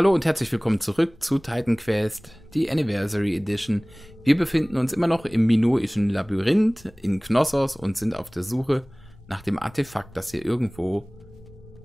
Hallo und herzlich willkommen zurück zu Titan Quest, die Anniversary Edition. Wir befinden uns immer noch im minoischen Labyrinth in Knossos und sind auf der Suche nach dem Artefakt, das hier irgendwo,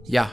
ja,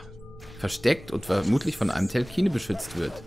versteckt und vermutlich von einem Telkine beschützt wird.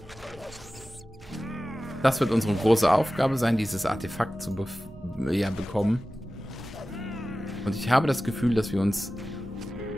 Das wird unsere große Aufgabe sein, dieses Artefakt zu be ja, bekommen. Und ich habe das Gefühl, dass wir uns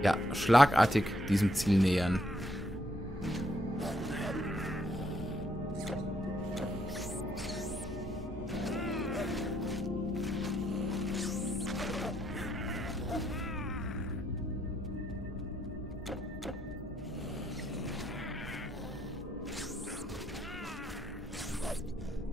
ja, schlagartig diesem Ziel nähern.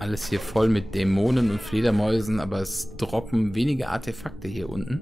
Alles hier voll mit Dämonen und Fledermäusen, aber es droppen wenige Artefakte hier unten.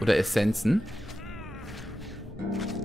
Oder Essenzen.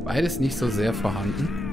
Beides nicht so sehr vorhanden.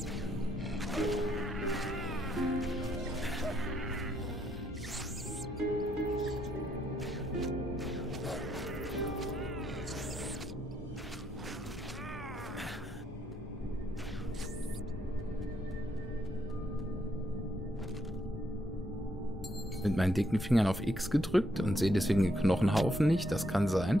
Mit meinen dicken Fingern auf X gedrückt und sehe deswegen den Knochenhaufen nicht. Das kann sein.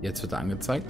Jetzt wird er angezeigt.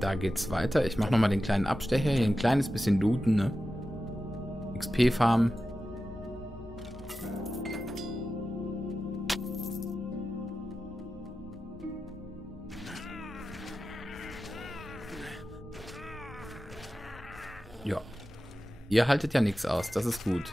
Da geht's weiter. Ich mache nochmal den kleinen Abstecher. Hier ein kleines bisschen looten, ne? XP-Farm. Ja. Ihr haltet ja nichts aus. Das ist gut.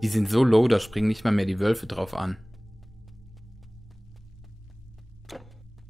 Die sind so low, da springen nicht mal mehr die Wölfe drauf an.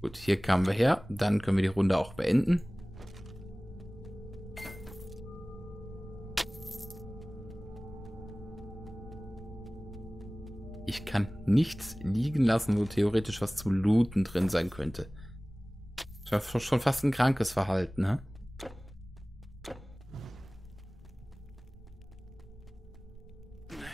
Gut, hier kamen wir her. Dann können wir die Runde auch beenden. Ich kann nichts liegen lassen, wo theoretisch was zum Looten drin sein könnte. Das schon fast ein krankes Verhalten, ne?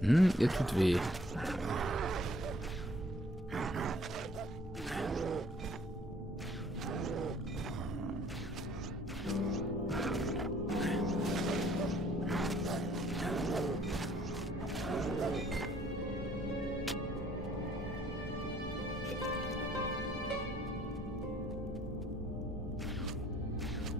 Hm, ihr tut weh.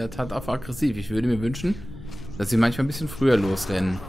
Der Tat auf aggressiv. Ich würde mir wünschen, dass sie manchmal ein bisschen früher losrennen.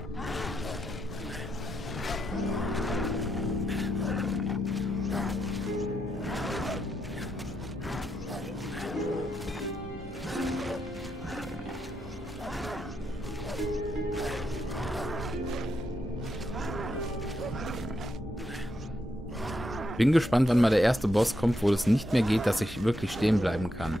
Bin gespannt, wann mal der erste Boss kommt, wo es nicht mehr geht, dass ich wirklich stehen bleiben kann.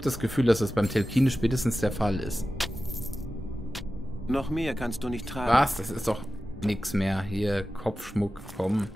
Ich habe das Gefühl, dass es beim Telkine spätestens der Fall ist. Noch mehr kannst du nicht tragen. Was? Das ist doch nichts mehr. Hier, Kopfschmuck, komm.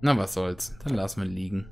Na, was soll's. Dann lassen wir liegen.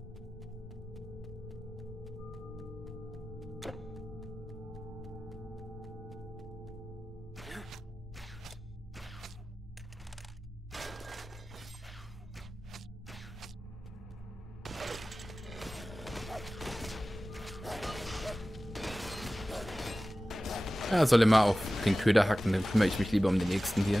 Soll immer auf den Köder hacken, dann kümmere ich mich lieber um den nächsten hier.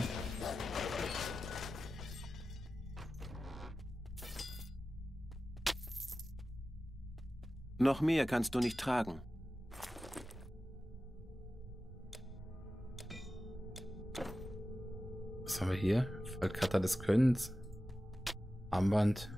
Noch mehr kannst du nicht tragen. Was haben wir hier? Vollcutter des Könnens. Armband.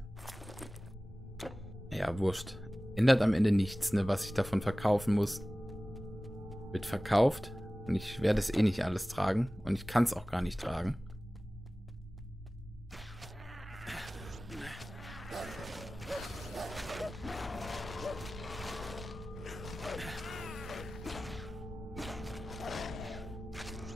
Ja, wurscht. Ändert am Ende nichts, ne, was ich davon verkaufen muss. Wird verkauft. Und ich werde es eh nicht alles tragen. Und ich kann es auch gar nicht tragen.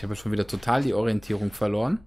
Ich habe schon wieder total die Orientierung verloren.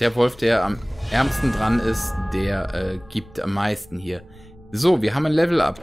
Der Wolf, der am ärmsten dran ist, der äh, gibt am meisten hier. So, wir haben ein Level Up.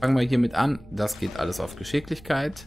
Fangen wir hiermit an. Das geht alles auf Geschicklichkeit.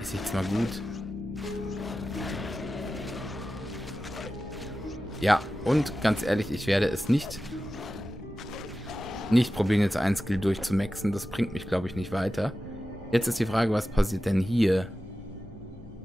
Ist jetzt mal gut. Ja, und ganz ehrlich, ich werde es nicht nicht probieren, jetzt ein Skill durchzumaxen. Das bringt mich, glaube ich, nicht weiter. Jetzt ist die Frage, was passiert denn hier?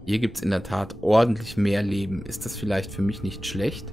Hier gibt es in der Tat ordentlich mehr Leben. Ist das vielleicht für mich nicht schlecht?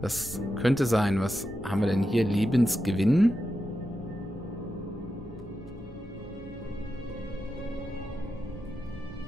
Das könnte sein. Was haben wir denn hier? Lebensgewinn?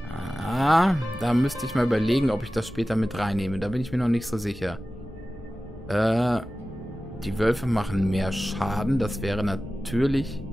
Ah, da müsste ich mal überlegen, ob ich das später mit reinnehme. Da bin ich mir noch nicht so sicher. Äh, die Wölfe machen mehr Schaden. Das wäre natürlich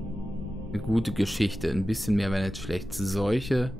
eine gute Geschichte. Ein bisschen mehr wäre nicht schlecht. Seuche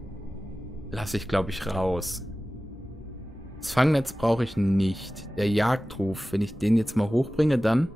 lasse ich, glaube ich, raus. Das Fangnetz brauche ich nicht. Der Jagdruf, wenn ich den jetzt mal hochbringe, dann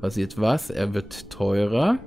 passiert was? Er wird teurer.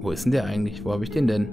Wo ist denn der eigentlich? Wo habe ich den denn?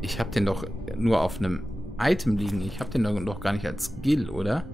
Ich habe den doch nur auf einem Item liegen. Ich habe den doch gar nicht als Skill, oder?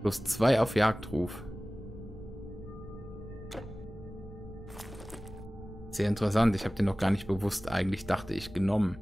Plus zwei auf Jagdruf. Sehr interessant. Ich habe den noch gar nicht bewusst eigentlich, dachte ich, genommen.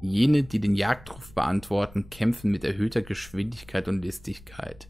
Jene, die den Jagdruf beantworten, kämpfen mit erhöhter Geschwindigkeit und Listigkeit.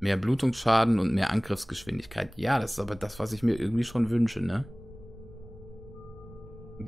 Mehr Blutungsschaden und mehr Angriffsgeschwindigkeit. Ja, das ist aber das, was ich mir irgendwie schon wünsche, ne?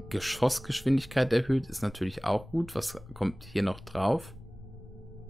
Geschossgeschwindigkeit erhöht, ist natürlich auch gut. Was kommt hier noch drauf?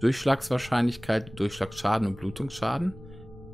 Durchschlagswahrscheinlichkeit, Durchschlagsschaden und Blutungsschaden.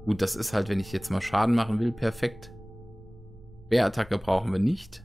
Gut, das ist halt, wenn ich jetzt mal Schaden machen will, perfekt. Wehrattacke brauchen wir nicht.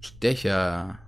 Stecher.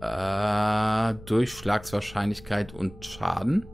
Äh, Durchschlagswahrscheinlichkeit und Schaden.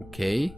Okay.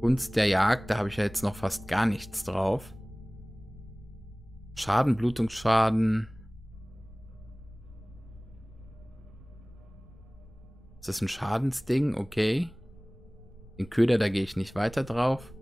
Kunst der Jagd, da habe ich ja jetzt noch fast gar nichts drauf. Schaden, Blutungsschaden. Ist das ein Schadensding? Okay. Den Köder, da gehe ich nicht weiter drauf.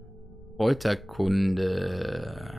Folterkunde.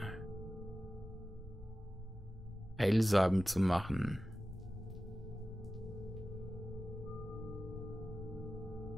Heilsaben zu machen.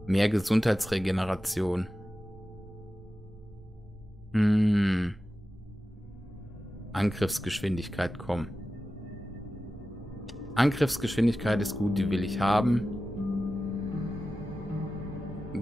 Mehr Gesundheitsregeneration. Hm. Angriffsgeschwindigkeit kommen. Angriffsgeschwindigkeit ist gut, die will ich haben.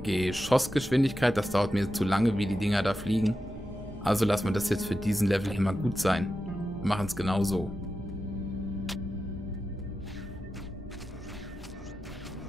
Geschossgeschwindigkeit, das dauert mir zu lange, wie die Dinger da fliegen. Also lassen wir das jetzt für diesen Level mal gut sein. Machen es genau so.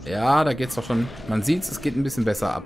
Ja, da geht's doch schon. Man sieht es, es geht ein bisschen besser ab.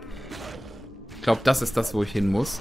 Ich glaube, das ist das, wo ich hin muss.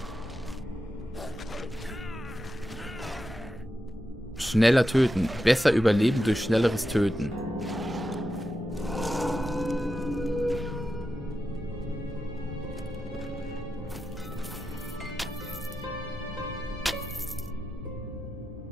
Schneller töten. Besser überleben durch schnelleres Töten.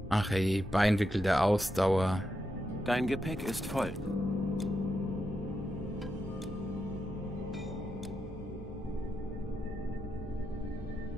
Ach ey, Beinwickel der Ausdauer. Dein Gepäck ist voll.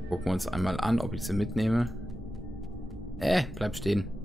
Gucken wir uns einmal an, ob ich sie mitnehme. Äh, bleib stehen.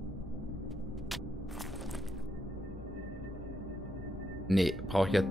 Nee, brauche ich ja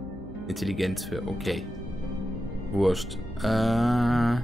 Intelligenz für. Okay. Wurscht. Äh, kann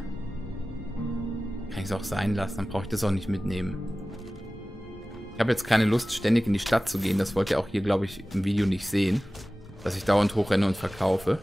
ich es auch sein lassen, dann brauche ich das auch nicht mitnehmen. Ich habe jetzt keine Lust, ständig in die Stadt zu gehen. Das wollt ihr auch hier, glaube ich, im Video nicht sehen. Dass ich dauernd hochrenne und verkaufe.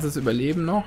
Ah, wenn sie es überleben noch.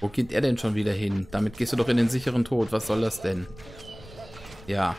Wo geht er denn schon wieder hin? Damit gehst du doch in den sicheren Tod. Was soll das denn? Ja.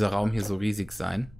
Dieser Raum hier so riesig sein?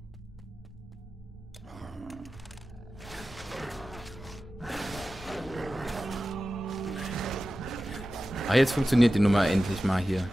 Ah, jetzt funktioniert die Nummer endlich mal hier.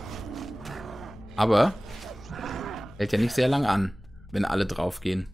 Aber hält ja nicht sehr lang an, wenn alle draufgehen.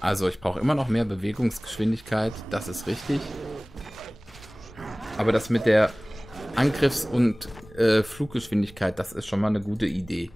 Also ich brauche immer noch mehr Bewegungsgeschwindigkeit, das ist richtig. Aber das mit der Angriffs- und äh, Fluggeschwindigkeit, das ist schon mal eine gute Idee.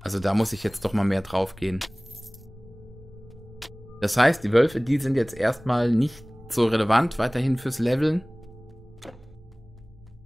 Also da muss ich jetzt doch mal mehr drauf gehen. Das heißt, die Wölfe, die sind jetzt erstmal nicht so relevant weiterhin fürs Leveln.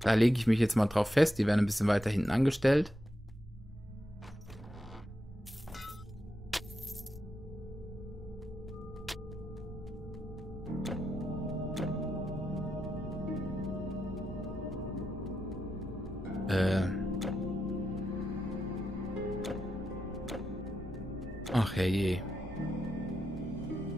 Da lege ich mich jetzt mal drauf fest. Die werden ein bisschen weiter hinten angestellt.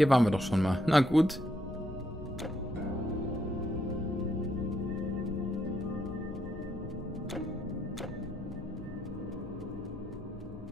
Hier waren wir doch schon mal. Na gut.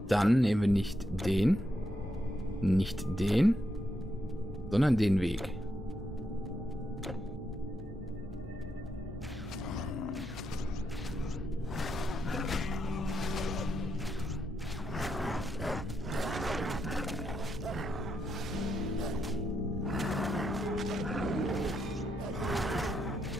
Dann nehmen wir nicht den, nicht den, sondern den Weg.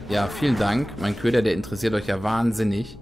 Ja, vielen Dank. Mein Köder, der interessiert euch ja wahnsinnig.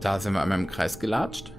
Da sind wir einmal im Kreis gelatscht.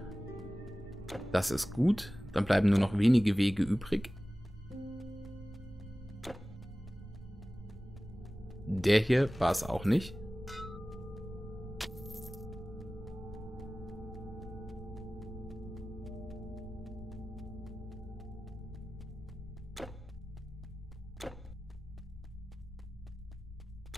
Das ist gut. Dann bleiben nur noch wenige Wege übrig. Der hier war es auch nicht.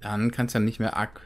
Dann kann es ja nicht mehr arg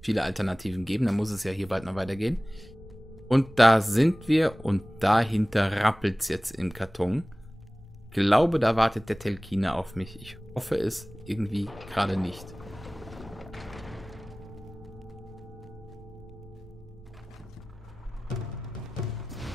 viele Alternativen geben. Dann muss es ja hier bald noch weitergehen. Und da sind wir und dahinter rappelt es jetzt im Karton. Ich glaube, da wartet der Telkine auf mich. Ich hoffe es irgendwie gerade nicht.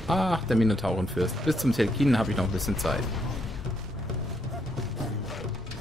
Ach, der Minotaurenfürst. Bis zum Telkinen habe ich noch ein bisschen Zeit.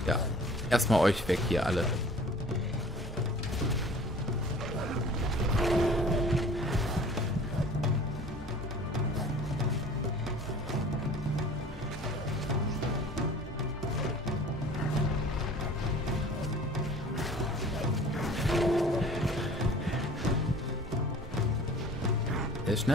Ja, erstmal euch weg hier alle.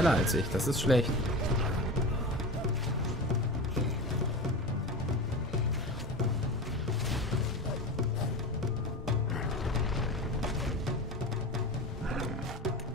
Schneller als ich. Das ist schlecht.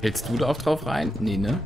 Hältst du da auch drauf rein? Nee, ne?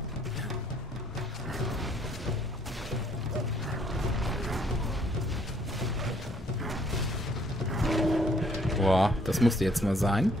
Boah, das musste jetzt mal sein.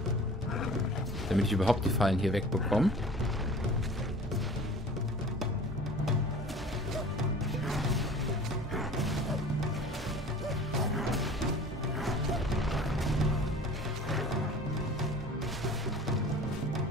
Damit ich überhaupt die Fallen hier wegbekomme.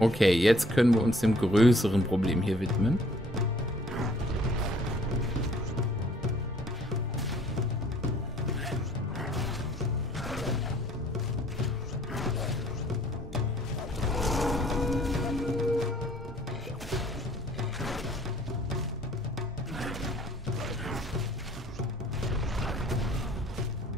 Okay, jetzt können wir uns dem größeren Problem hier widmen.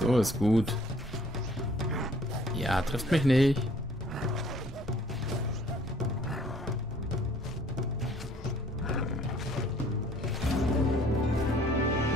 So ist gut. Ja, trifft mich nicht.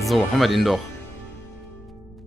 So, haben wir den doch.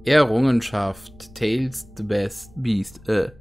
Errungenschaft. Tails the Best Beast. Äh,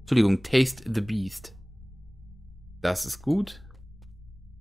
Entschuldigung, Taste the Beast. Das ist gut.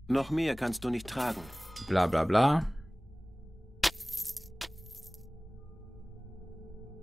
Noch mehr kannst du nicht tragen. Bla bla bla.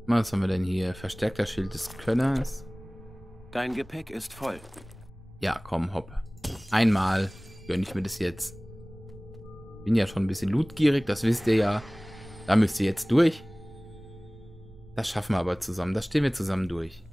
Was haben wir denn hier? Verstärkter Schild des Könners. Dein Gepäck ist voll. Ja, komm, hopp. Einmal gönne ich mir das jetzt. Bin ja schon ein bisschen lootgierig, das wisst ihr ja. Da müsst ihr jetzt durch. Das schaffen wir aber zusammen. Das stehen wir zusammen durch.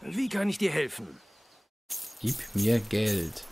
Wie kann ich dir helfen? Gib mir Geld.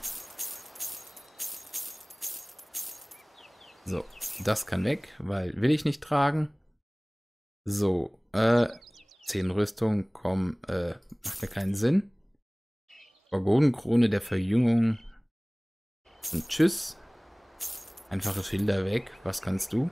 So, das kann weg, weil will ich nicht tragen. So, äh, 10 Rüstung, komm, äh, macht mir keinen Sinn. Orgonenkrone der Verjüngung. Und tschüss. Einfache Schilder weg. Was kannst du?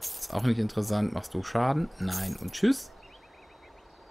Ist auch nicht interessant. Machst du Schaden? Nein. Und tschüss.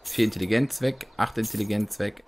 4 Intelligenz weg. 8 Intelligenz weg.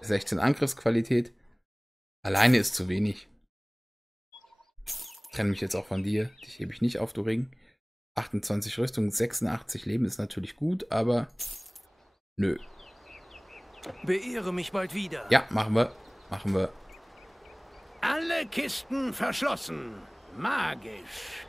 16 Angriffsqualität. Alleine ist zu wenig. Trenne mich jetzt auch von dir. Dich hebe ich nicht auf, du Ring. 28 Rüstung, 86 Leben ist natürlich gut, aber nö. Beehre mich bald wieder. Ja, machen wir. Machen wir. Alle Kisten verschlossen. Magisch.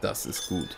Das ist gut.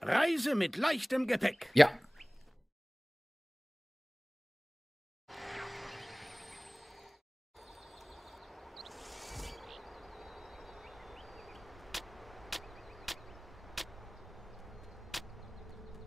Reise mit leichtem Gepäck. Ja.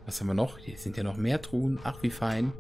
Was haben wir noch? Hier sind ja noch mehr Truhen. Ach, wie fein.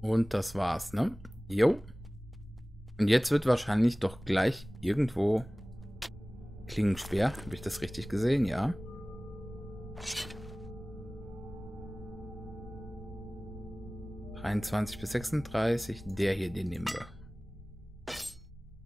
Und das war's, ne? Jo. Und jetzt wird wahrscheinlich doch gleich irgendwo Klingenschwer. Habe ich das richtig gesehen? Ja. 23 bis 36. Der hier, den nehmen wir.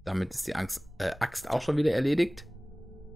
Damit ist die Angst, äh, Axt auch schon wieder erledigt.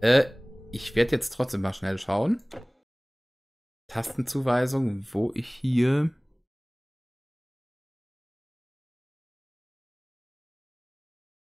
Äh, ich werde jetzt trotzdem mal schnell schauen. Tastenzuweisung, wo ich hier...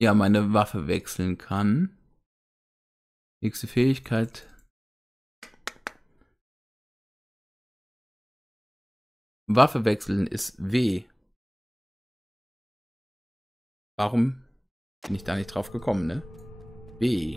Ja, meine Waffe wechseln kann. Nächste Fähigkeit Waffe wechseln ist W. Warum bin ich da nicht drauf gekommen, ne? W.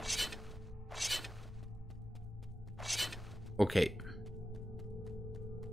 Okay.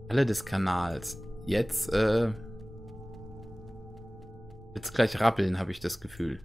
Alle des Kanals. Jetzt, äh... Jetzt gleich rappeln, habe ich das Gefühl.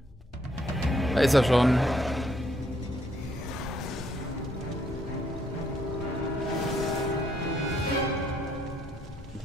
Da ist er schon.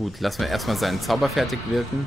Gut, lassen wir erstmal seinen Zauber fertig wirken.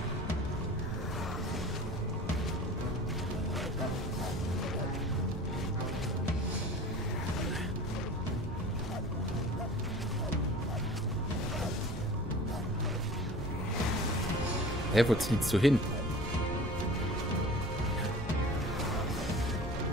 Hä, wo ziehst du hin?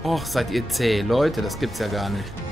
Och, seid ihr zäh. Leute, das gibt's ja gar nicht.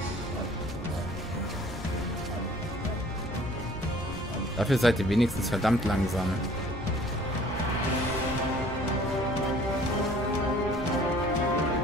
Dafür seid ihr wenigstens verdammt langsam.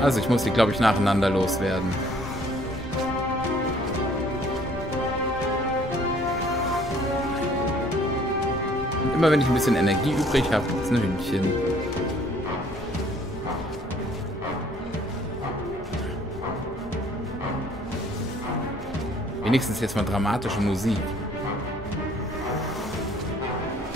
Also ich muss die, glaube ich, nacheinander loswerden. Und immer wenn ich ein bisschen Energie übrig habe, gibt es ein Hündchen. Wenigstens jetzt mal dramatische Musik.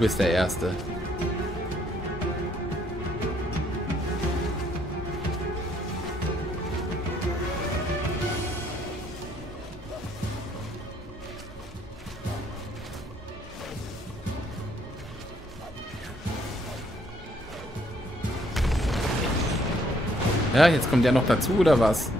Bist der Erste. Ja, jetzt kommt der noch dazu, oder was?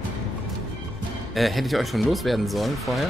Äh, hätte ich euch schon loswerden sollen vorher?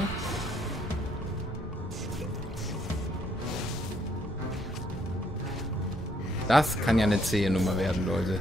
Das kann ja eine zähe Nummer werden, Leute.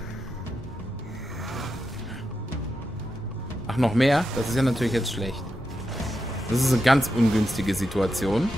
Ach, noch mehr? Das ist ja natürlich jetzt schlecht. Das ist eine ganz ungünstige Situation.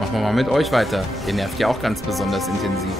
Machen wir mal mit euch weiter. Ihr nervt ja auch ganz besonders intensiv.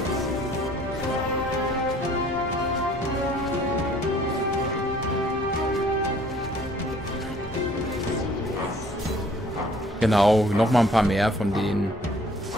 Genau, noch mal ein paar mehr von denen.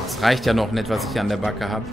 Es reicht ja noch nicht, was ich hier an der Backe habe.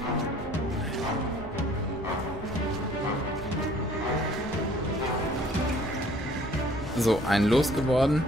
So, einen losgeworden.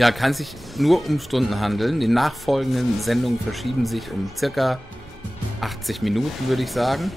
Ja, kann sich nur um Stunden handeln. Die nachfolgenden Sendungen verschieben sich um circa 80 Minuten, würde ich sagen.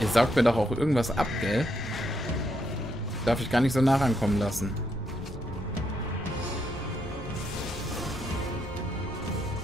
Ihr saugt mir doch auch irgendwas ab, gell? Darf ich gar nicht so nah rankommen lassen.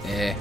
Äh.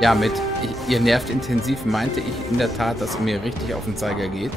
Ja, mit ihr nervt intensiv meinte ich in der Tat, dass ihr mir richtig auf den Zeiger geht.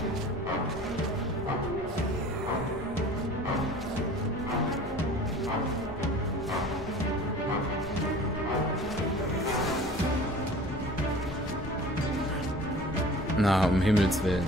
Na, um Himmels Willen.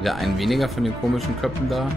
Wieder ein weniger von den komischen Köpfen da.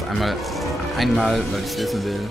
Es einmal, einmal, weil ich es wissen will.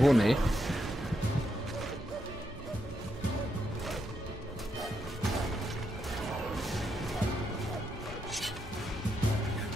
Oh, nee.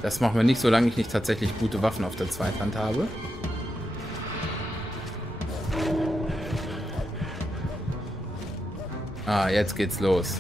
Das machen wir nicht, solange ich nicht tatsächlich gute Waffen auf der Zweithand habe. Ah, jetzt geht's los.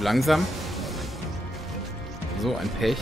Zu langsam? So ein Pech.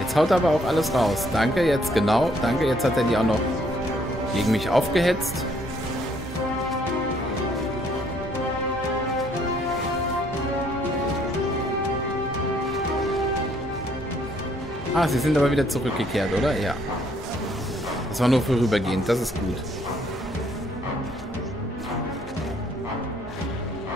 Jetzt haut er aber auch alles raus. Danke, jetzt genau. Danke, jetzt hat er die auch noch gegen mich aufgehetzt. Ah, sie sind aber wieder zurückgekehrt, oder? Ja. Das war nur vorübergehend. Das ist gut.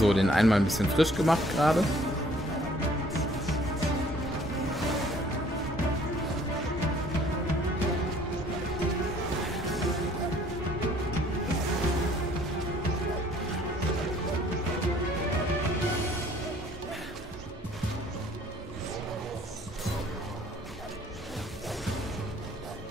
So, den einmal ein bisschen frisch gemacht gerade.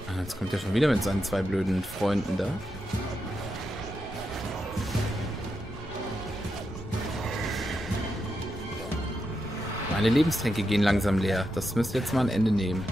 Ah, Jetzt kommt er schon wieder mit seinen zwei blöden Freunden da. Meine Lebenstränke gehen langsam leer. Das müsste jetzt mal ein Ende nehmen.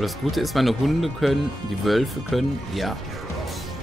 Das Gute ist, meine Hunde können, die Wölfe können, ja,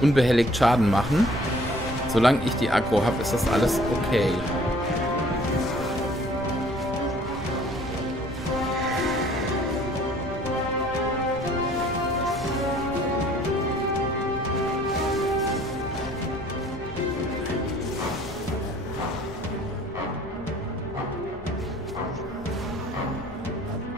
unbehelligt Schaden machen. Solange ich die Aggro habe, ist das alles okay.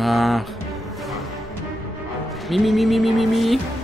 Ach. Mi, mi, mi, mi.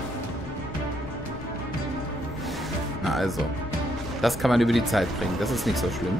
Das kann man über die Zeit bringen. Das ist nicht so schlimm.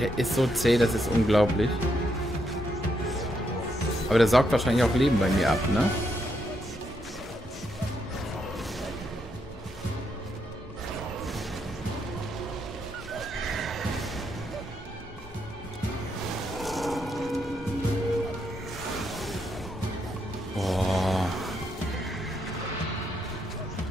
Der ist so zäh, das ist unglaublich. Aber der saugt wahrscheinlich auch Leben bei mir ab, ne?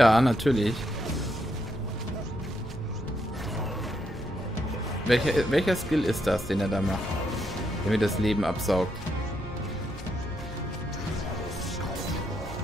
Ja, natürlich. Welcher, welcher Skill ist das, den er da macht? Der mir das Leben absaugt.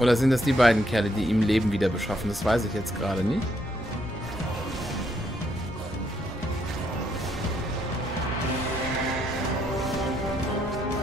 Oder sind das die beiden Kerle, die ihm Leben wieder beschaffen? Das weiß ich jetzt gerade nicht.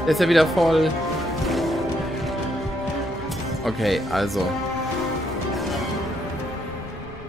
Der ist ja wieder voll. Okay, also.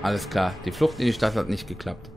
Alles klar. Die Flucht in die Stadt hat nicht geklappt.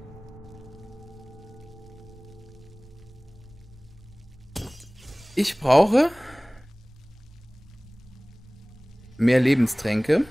Ich brauche mehr Lebenstränke.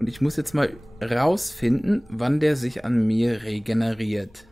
Und ich muss jetzt mal rausfinden, wann der sich an mir regeneriert.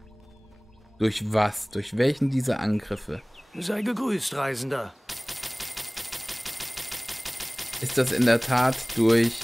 Durch was? Durch welchen dieser Angriffe? Sei gegrüßt, Reisender. Ist das in der Tat durch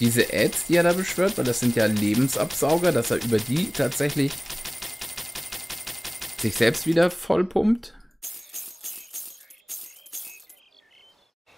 diese Ads, die er da beschwört? Weil das sind ja Lebensabsauger, dass er über die tatsächlich sich selbst wieder vollpumpt?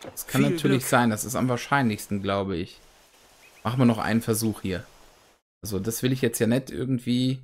Das kann Viel natürlich Glück. sein. Das ist am wahrscheinlichsten, glaube ich. Machen wir noch einen Versuch hier. Also das will ich jetzt ja nicht irgendwie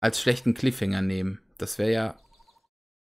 als schlechten Cliffhanger nehmen. Das wäre ja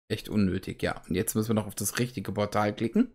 echt unnötig. Ja, und jetzt müssen wir noch auf das richtige Portal klicken.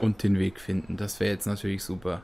Und den Weg finden. Das wäre jetzt natürlich super.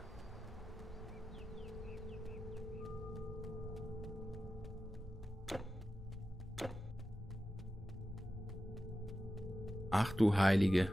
Ach du Heilige.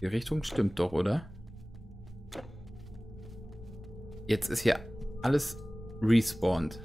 Die Richtung stimmt doch, oder? Jetzt ist hier alles respawnt.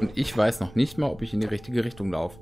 Und ich weiß noch nicht mal, ob ich in die richtige Richtung laufe.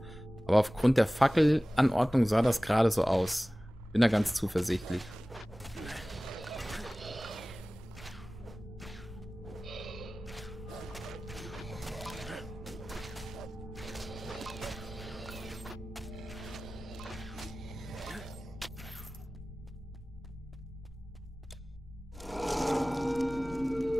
Aber aufgrund der Fackelanordnung sah das gerade so aus. Bin da ganz zuversichtlich.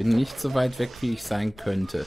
bin nicht so weit weg, wie ich sein könnte.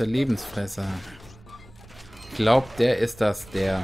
Der Lebensfresser. Glaubt, der ist das, der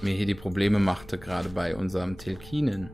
mir hier die Probleme machte, gerade bei unserem Tilkinen.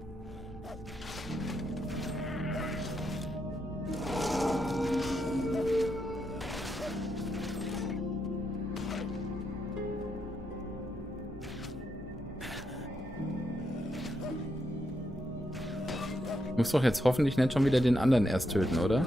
Ich muss doch jetzt hoffentlich nicht schon wieder den anderen erst töten, oder?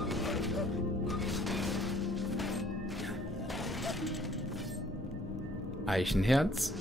Eichenherz.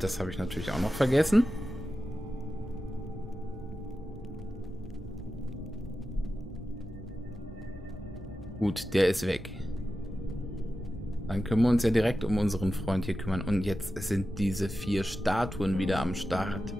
Das habe ich natürlich auch noch vergessen. Gut, der ist weg. Dann können wir uns ja direkt um unseren Freund hier kümmern. Und jetzt sind diese vier Statuen wieder am Start.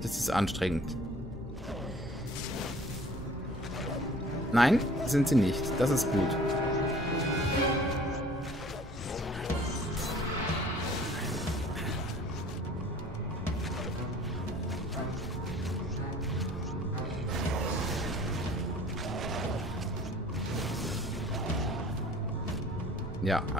Das ist anstrengend. Nein, sind sie nicht. Das ist gut.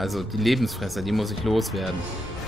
Also die Lebensfresser, die muss ich loswerden.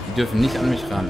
Die dürfen nicht an mich ran.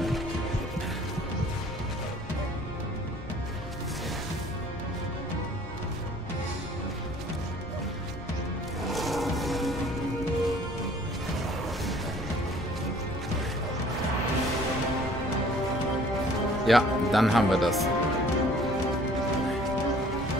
Ja, dann haben wir das.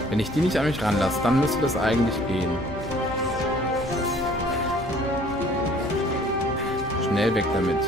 Wenn ich die nicht an mich ranlasse, dann müsste das eigentlich gehen. Schnell weg damit.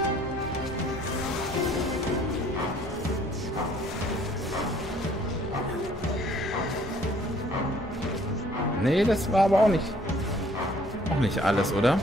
Nee, das war aber auch nicht... Auch nicht alles, oder?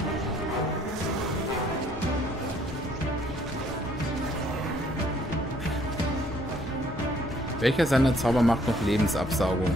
Welcher seiner Zauber macht noch Lebensabsaugung?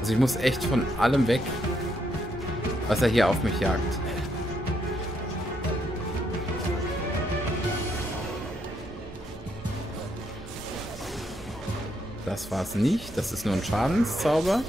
Also ich muss echt von allem weg, was er hier auf mich jagt. Das war es nicht. Das ist nur ein Schadenszauber.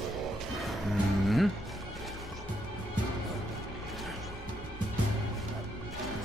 Mhm.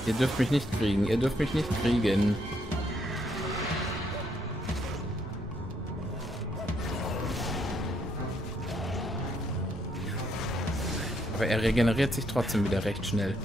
Ihr dürft mich nicht kriegen. Ihr dürft mich nicht kriegen. Aber er regeneriert sich trotzdem wieder recht schnell.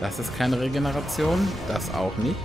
Das ist keine Regeneration. Das auch nicht.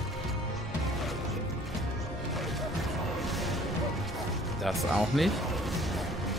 Das auch nicht.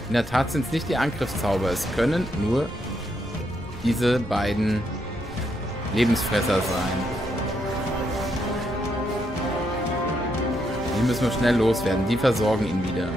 In der Tat sind es nicht die Angriffszauber. Es können nur diese beiden Lebensfresser sein. Die müssen wir schnell loswerden. Die versorgen ihn wieder.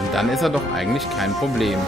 Und dann ist er doch eigentlich kein Problem.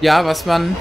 Ja, was man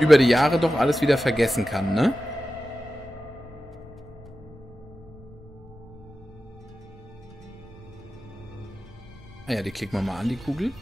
über die Jahre doch alles wieder vergessen kann, ne? Ah ja, die klicken wir mal an, die Kugel.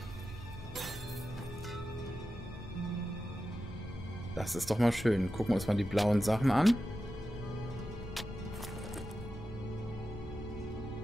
Das ist doch mal schön. Gucken wir uns mal die blauen Sachen an.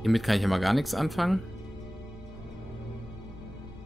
Hiermit kann ich ja mal gar nichts anfangen.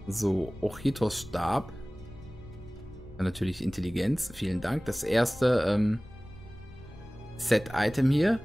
So, Ochitos Stab. Dann natürlich Intelligenz. Vielen Dank. Das erste, ähm, Set-Item hier.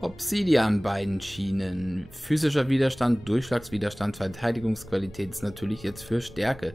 Obsidian-Beidenschienen. Physischer Widerstand, Durchschlagswiderstand, Verteidigungsqualität ist natürlich jetzt für Stärke.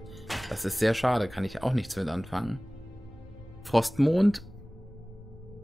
Das ist sehr schade, kann ich auch nichts mit anfangen. Frostmond.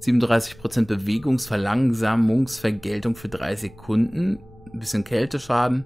37% Bewegungsverlangsamungsvergeltung für 3 Sekunden. Ein bisschen Kälteschaden.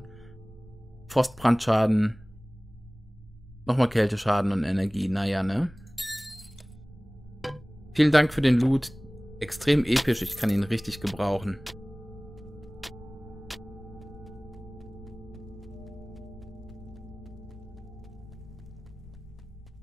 Frostbrandschaden. Nochmal Kälteschaden und Energie. Naja, ne? Vielen Dank für den Loot extrem episch. Ich kann ihn richtig gebrauchen.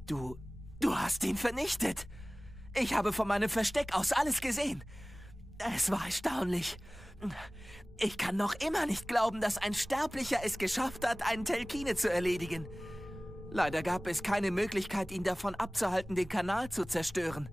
Du, du hast ihn vernichtet. Ich habe von meinem Versteck aus alles gesehen. Es war erstaunlich. Ich kann noch immer nicht glauben, dass ein Sterblicher es geschafft hat, einen Telkine zu erledigen. Leider gab es keine Möglichkeit, ihn davon abzuhalten, den Kanal zu zerstören.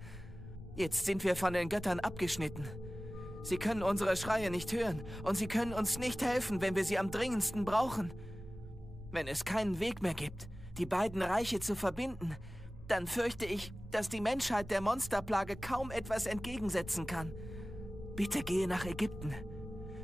Jetzt sind wir von den Göttern abgeschnitten. Sie können unsere Schreie nicht hören und sie können uns nicht helfen, wenn wir sie am dringendsten brauchen. Wenn es keinen Weg mehr gibt, die beiden Reiche zu verbinden, dann fürchte ich, dass die Menschheit der Monsterplage kaum etwas entgegensetzen kann. Bitte gehe nach Ägypten.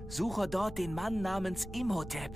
Suche dort den Mann namens Imhotep.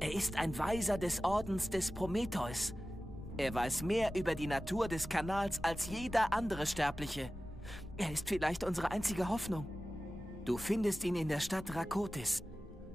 Er ist ein Weiser des Ordens des Prometheus. Er weiß mehr über die Natur des Kanals als jeder andere Sterbliche. Er ist vielleicht unsere einzige Hoffnung. Du findest ihn in der Stadt Rakotis.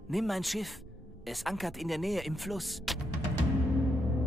Nimm mein Schiff. Es ankert in der Nähe im Fluss.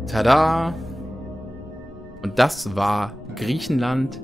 Tada! Und das war Griechenland.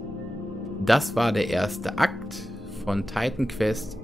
Das war der erste Akt von Titan Quest.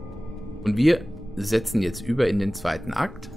Und wir setzen jetzt über in den zweiten Akt.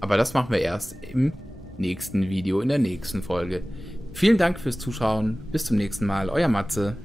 Aber das machen wir erst im nächsten Video, in der nächsten Folge. Vielen Dank fürs Zuschauen. Bis zum nächsten Mal. Euer Matze.